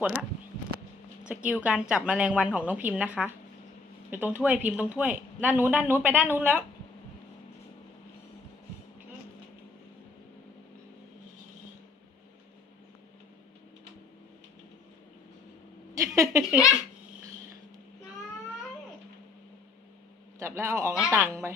กดละสกิลการจับแมลงวันของน้องพิมพ์นะคะ อยู่ตรงถ้วยพิมพ์ตรงถ้วย ด้านนู้นด้านนู้นไปด้านนู้นแล้วน้องจับแล้วเอาออกหน้าต่างไป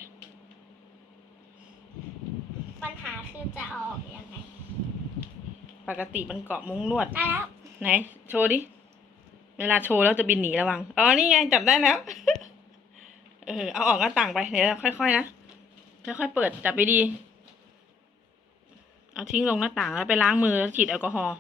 ปัญหาคือจะเอาออกยังไง ปกติมันเกาะมุ้งลวดได้แล้ว ไหน โชว์ดิ เวลาโชว์แล้วจะบินหนีระวัง อ๋อ นี่ไงจับได้แล้ว เออ เอาออกหน้าต่างไป เดี๋ยวเราค่อยๆนะ ค่อยๆเปิดจับไปดี เอาทิ้งลงหน้าต่างแล้วไปล้างมือแล้วฉีดแอลกอฮอล์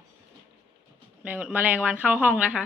แมงแมลงวันเข้าห้องนะคะ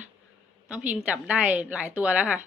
น้องพิมพ์จับได้หลายตัวแล้วค่ะ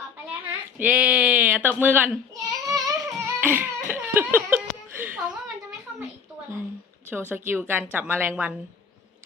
ออกไปแล้วฮะ เย้ตบมือก่อนเย้ผมว่ามันจะไม่เข้ามาอีกตัวอืละมโชว์สกิลการจับแมลงวัน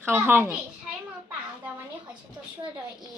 เข้าห้อง ปกติใช้มือเปล่า แต่วันนี้ขอใช้ตัวช่วยโดยอี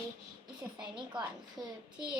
อีเสใส่นี่ก่อนคือที่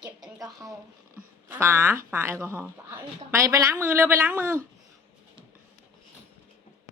เก็บแอลกอฮอล์ฝาฝาแอลกอฮอล์ฝาแอลกอฮอล์ไปไปล้างมือเร็วไปล้างมือ